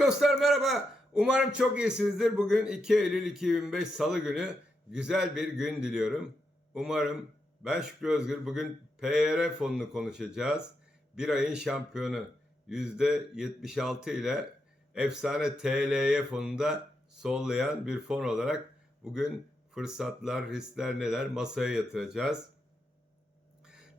dostlar merhaba. Umarım çok iyisinizdir. Bugün 2 Eylül 2005 Salı günü. Güzel bir gün diliyorum. Umarım ben Şükrü Özgür. Bugün PYR fonunu konuşacağız. Bir ayın şampiyonu. %76 ile efsane TLY fonunda sollayan bir fon olarak bugün fırsatlar, riskler neler masaya yatıracağız.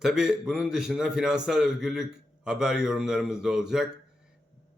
Tabii bunun dışında finansal özgürlük haber yorumlarımız da olacak.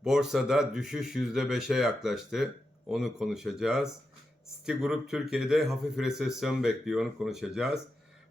Borsada düşüş %5'e yaklaştı. Onu konuşacağız. Citigroup Türkiye'de hafif resesyon bekliyor. Onu konuşacağız.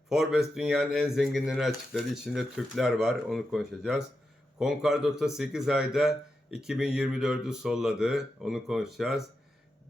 Forbes dünyanın en zenginlerini açıkladı. İçinde Türkler var. Onu konuşacağız. Concordato 8 ayda 2024'ü solladı. Onu konuşacağız.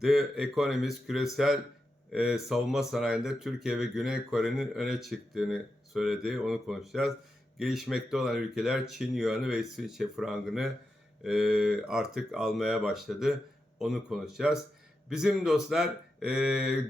The Economist küresel e, savunma sanayinde Türkiye ve Güney Kore'nin öne çıktığını söyledi. Onu konuşacağız. Gelişmekte olan ülkeler Çin Yuan'ı ve İsviçre frangını e, artık almaya başladı. Onu konuşacağız. Bizim dostlar e,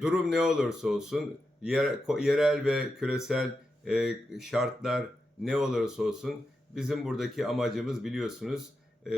durum ne olursa olsun yer, yerel ve küresel e, şartlar ne olursa olsun bizim buradaki amacımız biliyorsunuz e,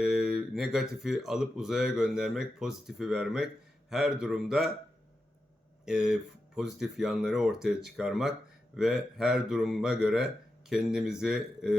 negatifi alıp uzaya göndermek, pozitifi vermek her durumda e, pozitif yanları ortaya çıkarmak ve her duruma göre kendimizi e,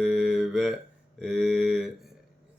ve e,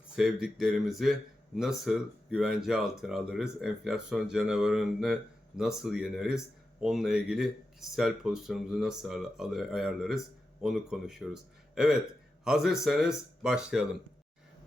sevdiklerimizi nasıl güvence altına alırız, enflasyon canavarını nasıl yeneriz, onunla ilgili kişisel pozisyonumuzu nasıl ayarlarız onu konuşuyoruz. Evet, hazırsanız başlayalım.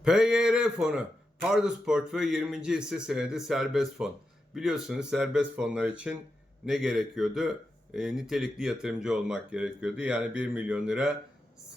PYR fonu, Pardus Portföy 20. hisse senedi serbest fon. Biliyorsunuz serbest fonlar için ne gerekiyordu? E, nitelikli yatırımcı olmak gerekiyordu. Yani 1 milyon lira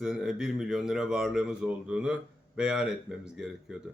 1 milyon lira varlığımız olduğunu beyan etmemiz gerekiyordu.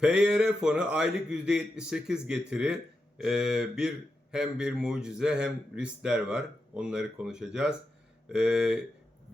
PYR fonu aylık %78 getiri e, bir hem bir mucize hem riskler var. Onları konuşacağız. E,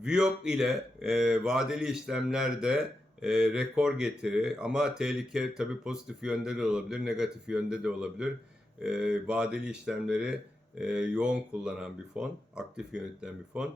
Viyop ile e, vadeli işlemlerde e, rekor getiri ama tehlike tabii pozitif yönde de olabilir, negatif yönde de olabilir. E, vadeli işlemleri e, yoğun kullanan bir fon, aktif yönetilen bir fon.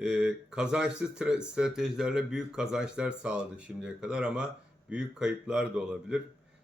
E, kazançlı stratejilerle büyük kazançlar sağladı şimdiye kadar ama büyük kayıplar da olabilir.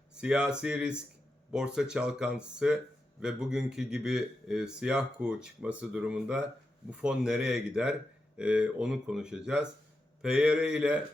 Siyasi risk, borsa çalkantısı ve bugünkü gibi e, siyah kuğu çıkması durumunda bu fon nereye gider e, onu konuşacağız. PYR ile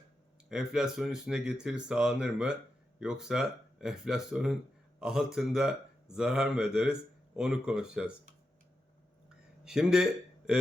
enflasyonun üstüne getiri sağlanır mı yoksa enflasyonun altında zarar mı ederiz onu konuşacağız. Şimdi e,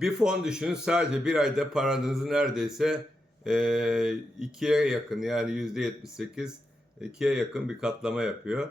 bir fon düşünün sadece bir ayda paranızı neredeyse e, ikiye yakın yani yüzde yetmiş sekiz ikiye yakın bir katlama yapıyor.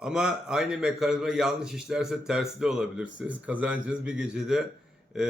Ama aynı mekanizma yanlış işlerse tersi de olabilirsiniz. Kazancınız bir gecede e,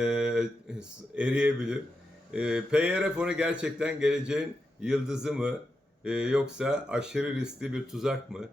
eriyebilir. E, PYR fonu gerçekten geleceğin yıldızı mı e, yoksa aşırı riskli bir tuzak mı?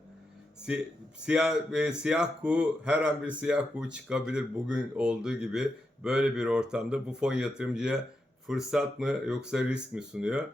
Si, siyah e, siyah kuğu her an bir siyah kuğu çıkabilir bugün olduğu gibi böyle bir ortamda bu fon yatırımcıya fırsat mı yoksa risk mi sunuyor?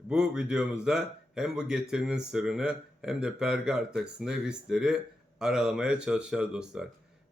Bu videomuzda hem bu getirinin sırrını hem de perga arkasında riskleri aralamaya çalışacağız dostlar.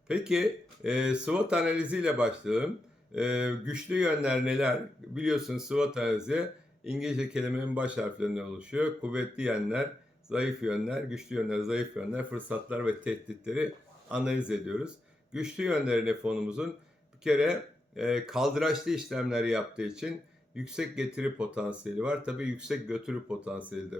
Peki e, SWOT analiziyle başlayalım. E, güçlü yönler neler? Biliyorsunuz SWOT analizi İngilizce kelimenin baş harflerinden oluşuyor. Kuvvetli yönler, zayıf yönler, güçlü yönler, zayıf yönler, fırsatlar ve tehditleri analiz ediyoruz. Güçlü yönlerine fonumuzun bir kere e, kaldıraçlı işlemleri yaptığı için yüksek getiri potansiyeli var. Tabii yüksek götürü potansiyeli de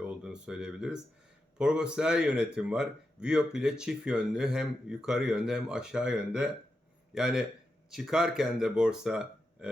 olduğunu söyleyebiliriz. Profesyonel yönetim var. Viyop ile çift yönlü hem yukarı yönde hem aşağı yönde. Yani çıkarken de borsa e,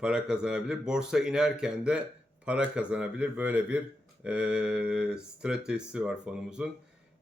para kazanabilir. Borsa inerken de para kazanabilir. Böyle bir e, stratejisi var fonumuzun.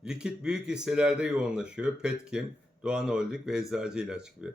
Likit büyük hisselerde yoğunlaşıyor. Petkim, Doğan Holding ve Eczacı İlaç gibi.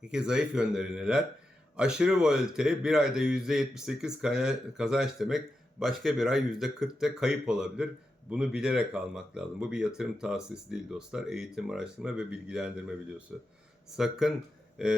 Peki zayıf yönleri neler? Aşırı volatilite bir ayda %78 kazanç demek başka bir ay %40'ta kayıp olabilir. Bunu bilerek almak lazım. Bu bir yatırım tavsiyesi değil dostlar. Eğitim, araştırma ve bilgilendirme videosu. Sakın e,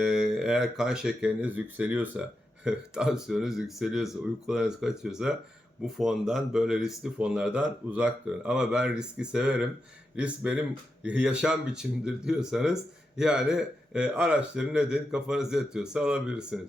eğer kan şekeriniz yükseliyorsa, tansiyonunuz yükseliyorsa, uykularınız kaçıyorsa bu fondan böyle riskli fonlardan uzak durun. Ama ben riski severim. Risk benim yaşam biçimdir diyorsanız yani e, araçları neden kafanız yatıyorsa alabilirsiniz.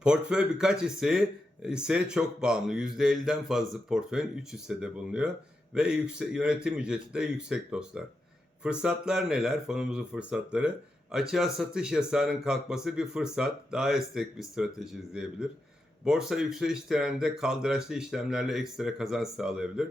Portföy birkaç hisseyi hisseye çok bağımlı. %50'den fazla portföyün 3 hissede bulunuyor. ve yüksek, yönetim ücreti de yüksek dostlar. Fırsatlar neler? Fonumuzun fırsatları. Açığa satış yasağının kalkması bir fırsat. Daha esnek bir strateji izleyebilir. Borsa yükseliş trendinde kaldıraçlı işlemlerle ekstra kazanç sağlayabilir.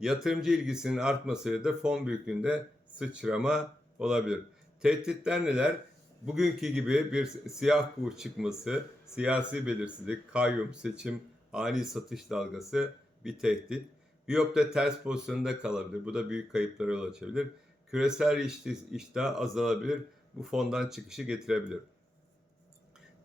Yatırımcı ilgisinin artmasıyla da fon büyüklüğünde sıçrama olabilir. Tehditler neler? Bugünkü gibi bir siyah kuğu çıkması, siyasi belirsizlik, kayyum, seçim, ani satış dalgası bir tehdit. Biyop da ters pozisyonda kalabilir. Bu da büyük kayıplara yol açabilir. Küresel iştah azalabilir. Bu fondan çıkışı getirebilir.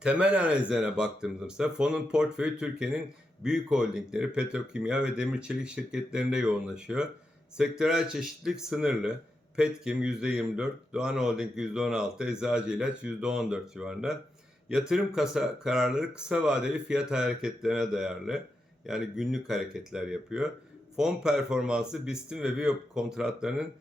Temel analizlerine baktığımızda fonun portföyü Türkiye'nin büyük holdingleri, petrokimya ve demir çelik şirketlerinde yoğunlaşıyor. Sektörel çeşitlilik sınırlı. Petkim %24, Doğan Holding %16, Eczacı İlaç %14 civarında. Yatırım kasa kararları kısa vadeli fiyat hareketlerine dayalı. Yani günlük hareketler yapıyor. Fon performansı BIST'in ve Biop kontratlarının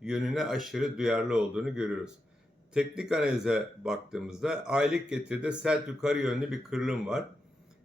yönüne aşırı duyarlı olduğunu görüyoruz. Teknik analize baktığımızda aylık getiride sert yukarı yönlü bir kırılım var.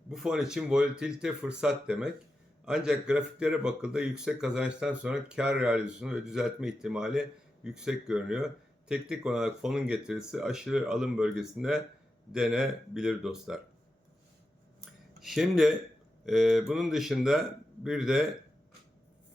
Bu fon için volatilite fırsat demek. Ancak grafiklere bakıldığında yüksek kazançtan sonra kar realizasyonu ve düzeltme ihtimali yüksek görünüyor. Teknik olarak fonun getirisi aşırı alım bölgesinde denebilir dostlar. Şimdi e, bunun dışında bir de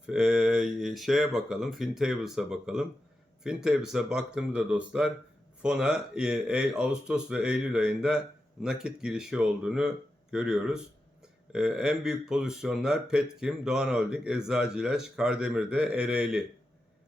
e, şeye bakalım, FinTables'a bakalım. FinTables'a baktığımda dostlar fona e, e, Ağustos ve Eylül ayında nakit girişi olduğunu görüyoruz. E, en büyük pozisyonlar Petkim, Doğan Holding, Eczacılaş, Kardemir'de Ereğli.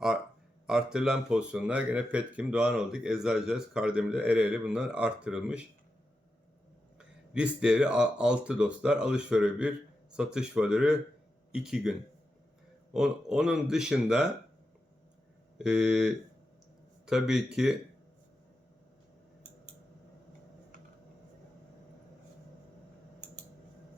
A- Arttırılan pozisyonlar gene Petkim, Doğan Holding, Eczacılaş, Kardemir'de Ereğli bunlar arttırılmış. Risk değeri 6 dostlar. Alış valörü 1, satış valörü 2 gün. Onun dışında e, tabii ki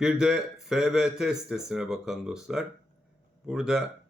bir de FBT sitesine bakalım dostlar. Burada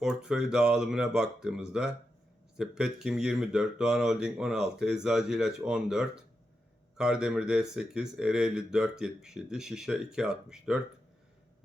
portföy dağılımına baktığımızda işte Petkim 24, Doğan Holding 16, Eczacı İlaç 14, Kardemir D8, Ereğli 4.77, Şişe 2.64,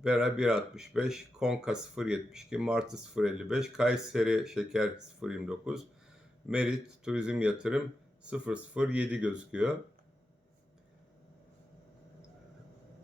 Bera 1.65, Konka 0.72, Martı 0.55, Kayseri Şeker 0.29, Merit Turizm Yatırım 0.07 gözüküyor.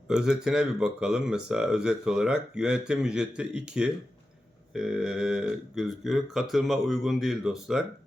Özetine bir bakalım. Mesela özet olarak yönetim ücreti 2 e, gözüküyor. Katılma uygun değil dostlar.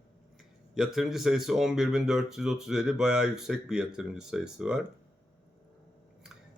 Yatırımcı sayısı 11.437 bayağı yüksek bir yatırımcı sayısı var.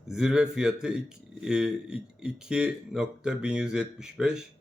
Zirve fiyatı ik- e, 2.1175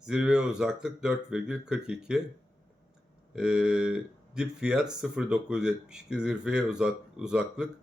Zirveye uzaklık 4,42 e, Dip fiyat 0.972 Zirveye uzak, uzaklık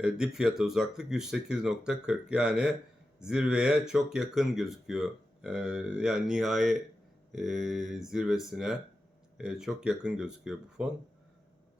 e, dip fiyata uzaklık 108.40 yani zirveye çok yakın gözüküyor. E, yani nihai e, zirvesine çok yakın gözüküyor bu fon.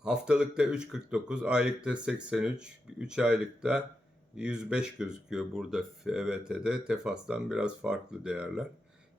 Haftalıkta 3.49, aylıkta 83, 3 aylıkta 105 gözüküyor burada FVT'de. Tefas'tan biraz farklı değerler.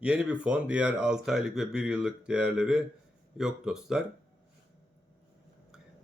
Yeni bir fon, diğer 6 aylık ve 1 yıllık değerleri yok dostlar.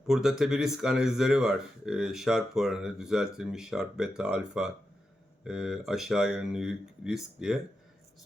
Burada tabi risk analizleri var. E, şarp oranı, düzeltilmiş şarp, beta, alfa, e, aşağı yönlü risk diye.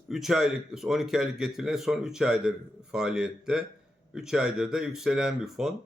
3 aylık, 12 aylık getirilen son 3 aydır faaliyette. 3 aydır da yükselen bir fon.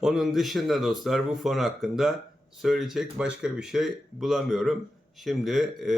Onun dışında dostlar bu fon hakkında söyleyecek başka bir şey bulamıyorum. Şimdi e,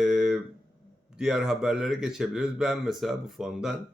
diğer haberlere geçebiliriz. Ben mesela bu fondan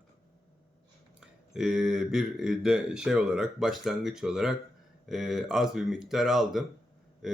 bir de şey olarak başlangıç olarak e, az bir miktar aldım. E,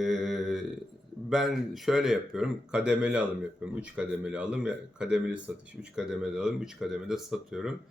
ben şöyle yapıyorum. Kademeli alım yapıyorum. 3 kademeli alım, kademeli satış. 3 kademeli alım, 3 kademede satıyorum.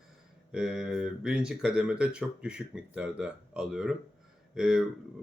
E, birinci kademede çok düşük miktarda alıyorum. E,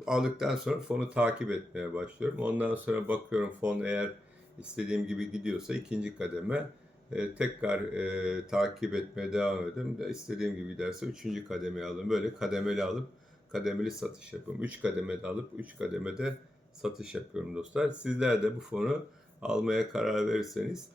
aldıktan sonra fonu takip etmeye başlıyorum. Ondan sonra bakıyorum fon eğer istediğim gibi gidiyorsa ikinci kademe e, tekrar e, takip etmeye devam. De, istediğim gibi giderse üçüncü kademeye alın. Böyle kademeli alıp kademeli satış yapıyorum. Üç kademede alıp üç kademede satış yapıyorum dostlar. Sizler de bu fonu almaya karar verirseniz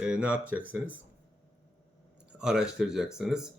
e, ne yapacaksınız? Araştıracaksınız.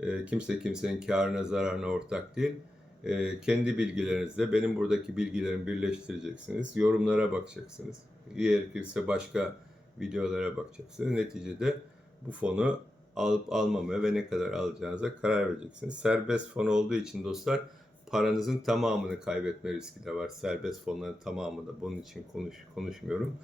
E, kimse kimsenin karına zararına ortak değil. E, kendi bilgilerinizle benim buradaki bilgilerimi birleştireceksiniz. Yorumlara bakacaksınız. Gerekirse başka videolara bakacaksınız. Neticede bu fonu alıp almamaya ve ne kadar alacağınıza karar vereceksiniz. Serbest fon olduğu için dostlar paranızın tamamını kaybetme riski de var. Serbest fonların tamamında. Bunun için konuş konuşmuyorum.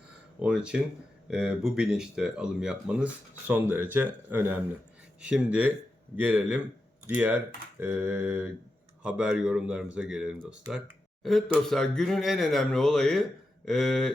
Onun için e, bu bilinçte alım yapmanız son derece önemli. Şimdi gelelim diğer e, haber yorumlarımıza gelelim dostlar. Evet dostlar günün en önemli olayı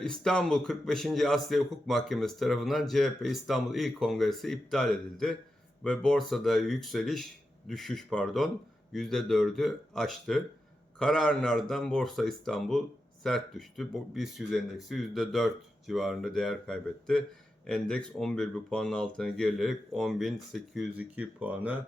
İstanbul 45. Asya Hukuk Mahkemesi tarafından CHP İstanbul İl Kongresi iptal edildi ve borsada yükseliş, düşüş pardon %4'ü aştı. Kararın ardından Borsa İstanbul sert düştü. BIST 100 endeksi %4 civarında değer kaybetti. Endeks 11 bir puanın altına gerilerek 10.802 puana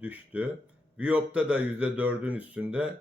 düştü. Viyop'ta da %4'ün üstünde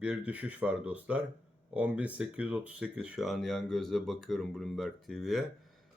bir düşüş var dostlar. 10.838 şu an yan gözle bakıyorum Bloomberg TV'ye.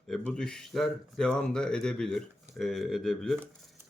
E, bu düşüşler devam da edebilir. E, edebilir.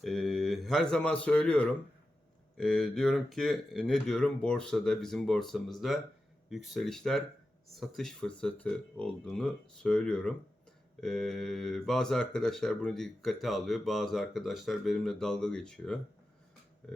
E, her zaman söylüyorum. E, diyorum ki e, ne diyorum borsada bizim borsamızda yükselişler satış fırsatı olduğunu söylüyorum. E, bazı arkadaşlar bunu dikkate alıyor. Bazı arkadaşlar benimle dalga geçiyor. E,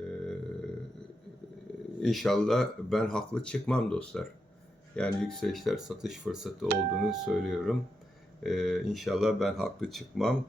inşallah ben haklı çıkmam dostlar. Yani yükselişler satış fırsatı olduğunu söylüyorum. Ee, inşallah ben haklı çıkmam.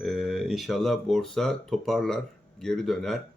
Ee, inşallah borsa toparlar, geri döner.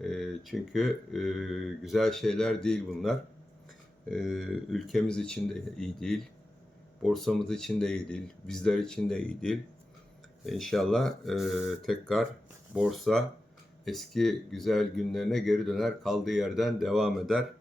Ee, çünkü e, güzel şeyler değil bunlar. Ee, ülkemiz için de iyi değil. Borsamız için de iyi değil. Bizler için de iyi değil. İnşallah e, tekrar borsa eski güzel günlerine geri döner, kaldığı yerden devam eder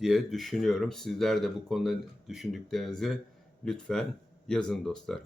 diye düşünüyorum. Sizler de bu konuda düşündüklerinizi lütfen yazın dostlar.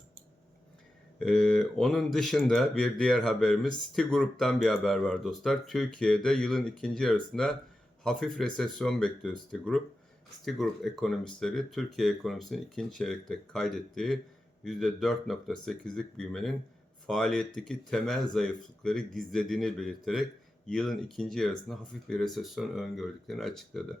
Ee, onun dışında bir diğer haberimiz Citigroup'tan bir haber var dostlar. Türkiye'de yılın ikinci yarısında hafif resesyon bekliyor Citigroup. Citigroup ekonomistleri Türkiye ekonomisinin ikinci çeyrekte kaydettiği %4.8'lik büyümenin faaliyetteki temel zayıflıkları gizlediğini belirterek yılın ikinci yarısında hafif bir resesyon öngördüklerini açıkladı.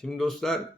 Şimdi dostlar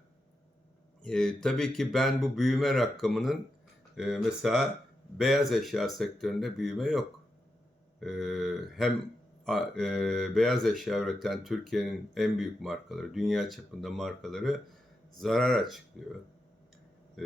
e, tabii ki ben bu büyüme rakamının e, mesela beyaz eşya sektöründe büyüme yok. E, hem a, e, beyaz eşya üreten Türkiye'nin en büyük markaları, dünya çapında markaları zarar açıklıyor. E,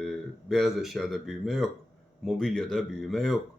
beyaz eşyada büyüme yok. Mobilyada büyüme yok.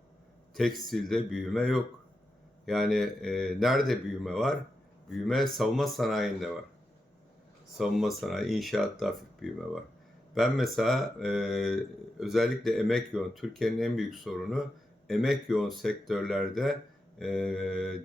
Tekstilde büyüme yok. Yani e, nerede büyüme var? Büyüme savunma sanayinde var savunma sanayi, inşaatta hafif büyüme var. Ben mesela e, özellikle emek yoğun, Türkiye'nin en büyük sorunu emek yoğun sektörlerde e,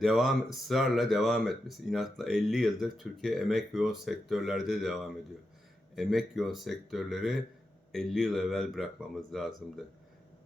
devam ısrarla devam etmesi. İnatla 50 yıldır Türkiye emek yoğun sektörlerde devam ediyor. Emek yoğun sektörleri 50 yıl evvel bırakmamız lazımdı.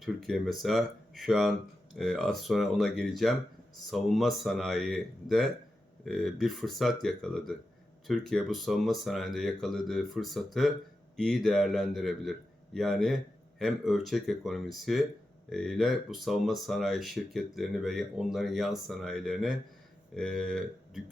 Türkiye mesela şu an e, az sonra ona geleceğim. Savunma sanayide e, bir fırsat yakaladı Türkiye bu savunma sanayinde yakaladığı fırsatı iyi değerlendirebilir. Yani hem ölçek ekonomisi e, ile bu savunma sanayi şirketlerini ve onların yan sanayilerini e,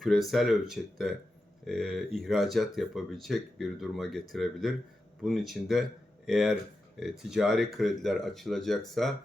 küresel ölçekte e, ihracat yapabilecek bir duruma getirebilir. Bunun için de eğer e, ticari krediler açılacaksa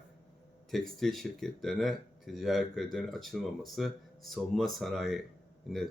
tekstil şirketlerine ticari kredilerin açılmaması savunma sanayi yine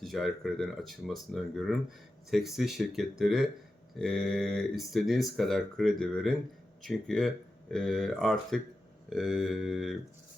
ticari kredilerin açılmasını öngörürüm. Tekstil şirketleri e, istediğiniz kadar kredi verin. Çünkü e, artık e,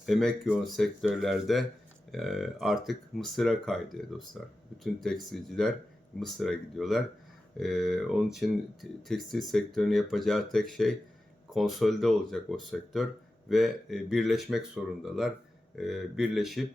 emek yoğun sektörlerde e, artık Mısır'a kaydı dostlar. Bütün tekstilciler Mısır'a gidiyorlar. E, onun için tekstil sektörünü yapacağı tek şey konsolide olacak o sektör ve e, birleşmek zorundalar. E, birleşip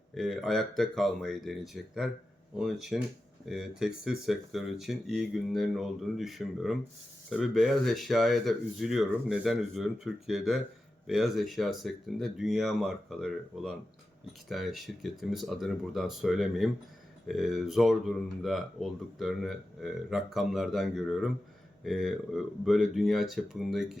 e, ayakta kalmayı deneyecekler. Onun için e, tekstil sektörü için iyi günlerin olduğunu düşünmüyorum. Tabii beyaz eşyaya da üzülüyorum. Neden üzülüyorum? Türkiye'de beyaz eşya sektöründe dünya markaları olan iki tane şirketimiz adını buradan söylemeyeyim. E, zor durumda olduklarını e, rakamlardan görüyorum. E, böyle dünya çapındaki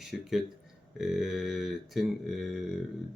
şirketin e,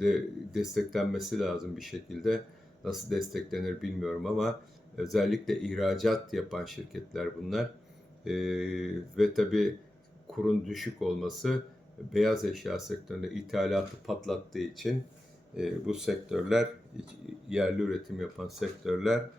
de desteklenmesi lazım bir şekilde nasıl desteklenir bilmiyorum ama özellikle ihracat yapan şirketler bunlar. E, ve tabii kurun düşük olması beyaz eşya sektöründe ithalatı patlattığı için e, bu sektörler, yerli üretim yapan sektörler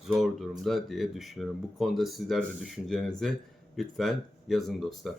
zor durumda diye düşünüyorum. Bu konuda sizler de düşüncenizi lütfen yazın dostlar.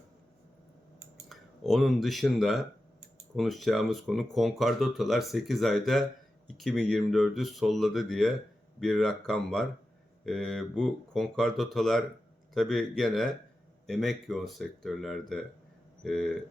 Onun dışında konuşacağımız konu konkordatolar 8 ayda 2024'ü solladı diye bir rakam var. Ee, bu konkordatolar tabi gene emek yoğun sektörlerde e,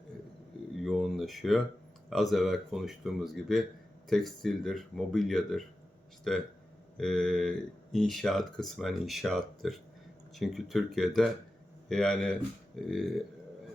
yoğunlaşıyor. Az evvel konuştuğumuz gibi tekstildir, mobilyadır, işte e, inşaat kısmen inşaattır. Çünkü Türkiye'de yani e,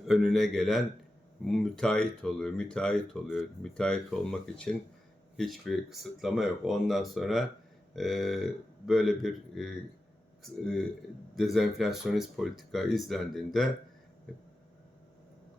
önüne gelen müteahhit oluyor, müteahhit oluyor. Müteahhit olmak için hiçbir kısıtlama yok. Ondan sonra e, böyle bir e, e, dezenflasyonist politika izlendiğinde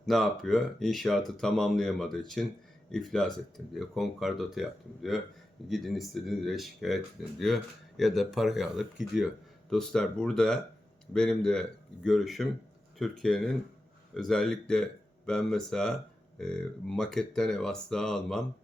ne yapıyor? İnşaatı tamamlayamadığı için iflas ettim diyor. Konkordato yaptım diyor. Gidin istediğiniz yere şikayet edin diyor. Ya da parayı alıp gidiyor. Dostlar burada benim de görüşüm Türkiye'nin özellikle ben mesela e, maketten ev asla almam.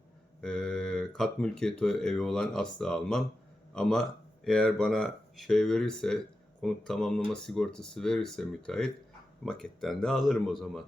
E, kat mülkiyeti evi olan asla almam. Ama eğer bana şey verirse, konut tamamlama sigortası verirse müteahhit maketten de alırım o zaman.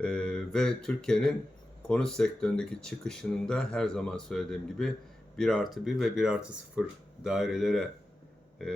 E, ve Türkiye'nin konut sektöründeki çıkışının da her zaman söylediğim gibi 1 artı 1 ve 1 artı 0 dairelere e,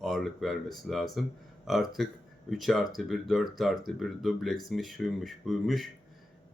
ağırlık vermesi lazım. Artık 3 artı 1, 4 artı 1, dubleksmiş, şuymuş, buymuş.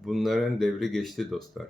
Bunların devri geçti dostlar.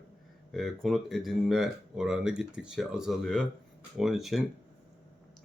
E, konut edinme oranı gittikçe azalıyor. Onun için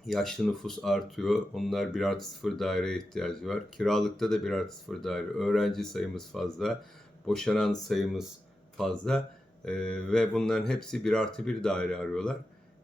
yaşlı nüfus artıyor. Onlar 1 artı 0 daireye ihtiyacı var. Kiralıkta da 1 artı 0 daire. Öğrenci sayımız fazla. Boşanan sayımız fazla. E, ve bunların hepsi 1 artı 1 daire arıyorlar.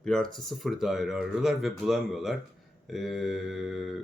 1 artı 0 daire arıyorlar ve bulamıyorlar. E,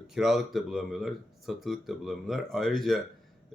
kiralık da bulamıyorlar, satılık da bulamıyorlar. Ayrıca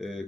e,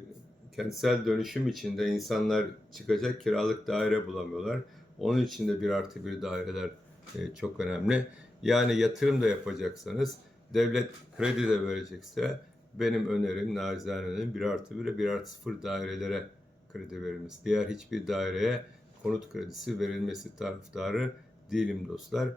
kentsel dönüşüm içinde insanlar çıkacak kiralık daire bulamıyorlar. Onun için de 1 artı 1 daireler e, çok önemli. Yani yatırım da yapacaksanız, devlet kredi de verecekse benim önerim, nacizane önerim 1 artı 1 ve 1 artı 0 dairelere kredi verilmesi. Diğer hiçbir daireye konut kredisi verilmesi taraftarı değilim dostlar.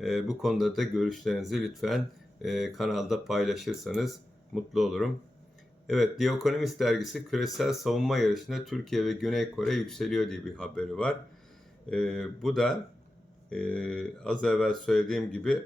E, bu konuda da görüşlerinizi lütfen e, kanalda paylaşırsanız mutlu olurum. Evet, The Economist dergisi küresel savunma yarışında Türkiye ve Güney Kore yükseliyor diye bir haberi var. E, bu da e, az evvel söylediğim gibi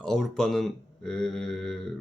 Avrupa'nın e,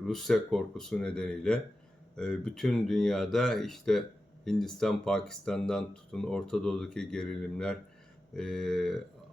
Rusya korkusu nedeniyle e, bütün dünyada işte Hindistan, Pakistan'dan tutun Orta Doğu'daki gerilimler, e,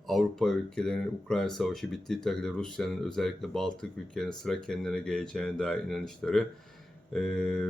Avrupa ülkelerinin Ukrayna Savaşı bittiği takdirde Rusya'nın özellikle Baltık ülkelerinin sıra kendine geleceğine dair inanışları e,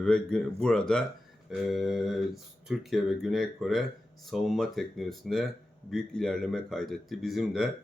ve burada e, Türkiye ve Güney Kore savunma teknolojisinde büyük ilerleme kaydetti. Bizim de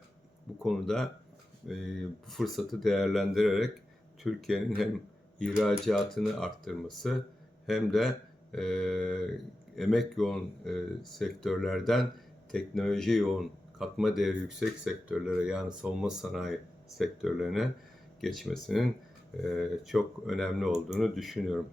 bu konuda e, bu fırsatı değerlendirerek Türkiye'nin hem ihracatını arttırması hem de e, emek yoğun e, sektörlerden teknoloji yoğun katma değeri yüksek sektörlere yani savunma sanayi sektörlerine geçmesinin çok önemli olduğunu düşünüyorum.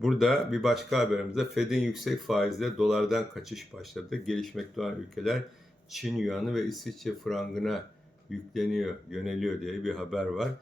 Burada bir başka haberimizde Fed'in yüksek faizle dolardan kaçış başladı. Gelişmekte olan ülkeler Çin yuanı ve İsviçre frangına yükleniyor, yöneliyor diye bir haber var.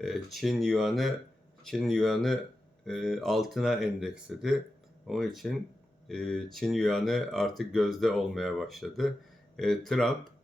E, Çin yuanı Çin yuanı e, altına endeksledi. Onun için e, Çin yuanı artık gözde olmaya başladı. E, Trump e,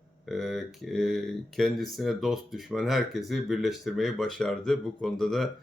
kendisine dost düşman herkesi birleştirmeyi başardı. Bu konuda da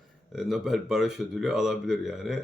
Nobel Barış Ödülü alabilir yani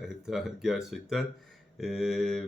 gerçekten.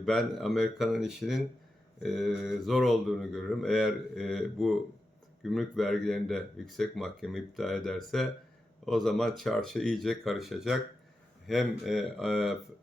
Ben Amerika'nın işinin zor olduğunu görüyorum. Eğer bu gümrük vergilerinde yüksek mahkeme iptal ederse o zaman çarşı iyice karışacak. Hem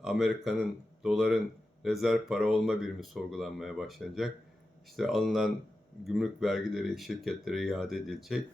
Amerika'nın doların rezerv para olma birimi sorgulanmaya başlanacak işte alınan gümrük vergileri şirketlere iade edilecek.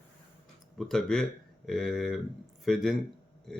Bu tabi e, Fed'in e,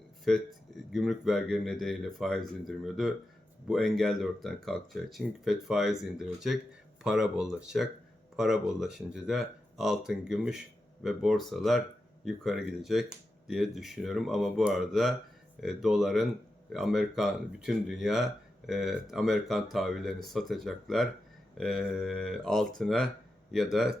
Fed gümrük vergileri nedeniyle faiz indirmiyordu. Bu engel de ortadan kalkacağı için Fed faiz indirecek, para bollaşacak. Para bollaşınca da altın, gümüş ve borsalar yukarı gidecek diye düşünüyorum. Ama bu arada e, doların Amerikan, bütün dünya e, Amerikan tahvillerini satacaklar e, altına ya da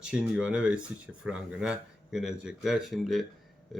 Çin yuanı ve İsviçre frangına yönelecekler. Şimdi e,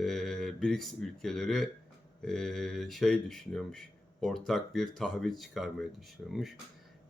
BRICS ülkeleri e, şey düşünüyormuş, ortak bir tahvil çıkarmayı düşünüyormuş.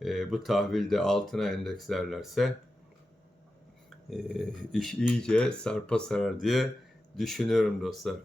E, bu tahvilde altına endekslerlerse e, iş iyice sarpa sarar diye düşünüyorum dostlar.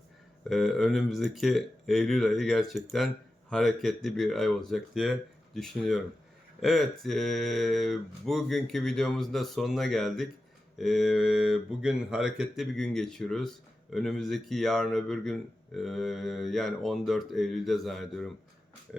E, önümüzdeki Eylül ayı gerçekten hareketli bir ay olacak diye düşünüyorum. Evet, e, bugünkü videomuzun da sonuna geldik. E, bugün hareketli bir gün geçiyoruz. Önümüzdeki yarın öbür gün e, yani 14 Eylül'de zannediyorum e,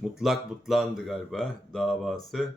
mutlak mutlandı galiba davası.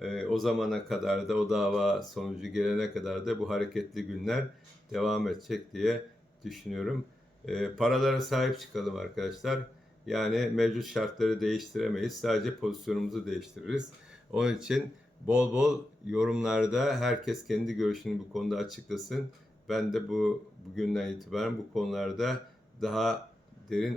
E, o zamana kadar da o dava sonucu gelene kadar da bu hareketli günler devam edecek diye düşünüyorum. E, paralara sahip çıkalım arkadaşlar. Yani mevcut şartları değiştiremeyiz. Sadece pozisyonumuzu değiştiririz. Onun için bol bol yorumlarda herkes kendi görüşünü bu konuda açıklasın. Ben de bu bugünden itibaren bu konularda daha derin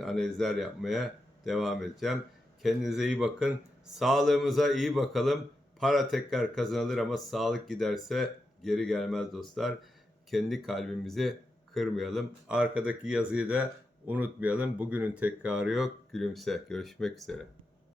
analizler yapmaya devam edeceğim. Kendinize iyi bakın. Sağlığımıza iyi bakalım. Para tekrar kazanılır ama sağlık giderse geri gelmez dostlar. Kendi kalbimizi kırmayalım. Arkadaki yazıyı da unutmayalım. Bugünün tekrarı yok. Gülümse. Görüşmek üzere.